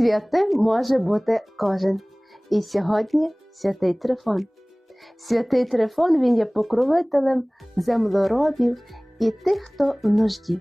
Святим може бути кожен. І сьогодні святий Трифон. Святий Трифон він є покровителем землеробів і тих, хто в нужді.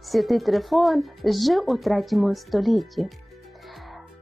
Святий Трифон жив у третьому столітті.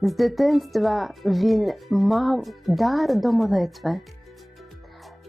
З дитинства він мав дар до молитви.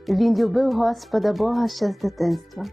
Він любив Господа Бога ще з дитинства.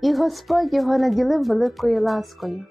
І Господь його наділив великою ласкою.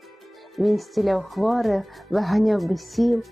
Він зціляв хворих, виганяв бісів,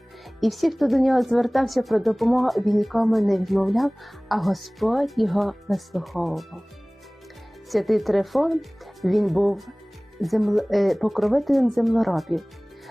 і всі, хто до нього звертався про допомогу, він нікому не відмовляв, а Господь його вислуховував. Святий Трифон він був земл... е, покровителем землеробів.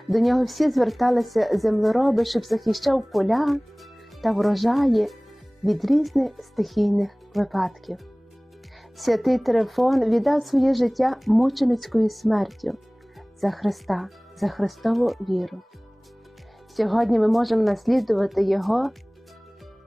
До нього всі зверталися землероби, щоб захищав поля та врожаї від різних стихійних випадків. Святий Трифон віддав своє життя мученицькою смертю за Христа, за Христову віру. Сьогодні ми можемо наслідувати Його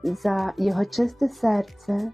за Його чисте серце,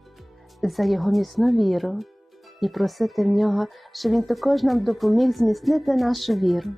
за Його міцну віру і просити в нього, щоб Він також нам допоміг зміцнити нашу віру.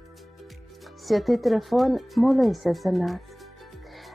Святий Трифон, молися за нас.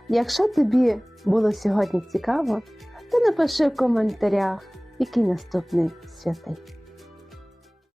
Якщо тобі було сьогодні цікаво, то напиши в коментарях, який наступний святий.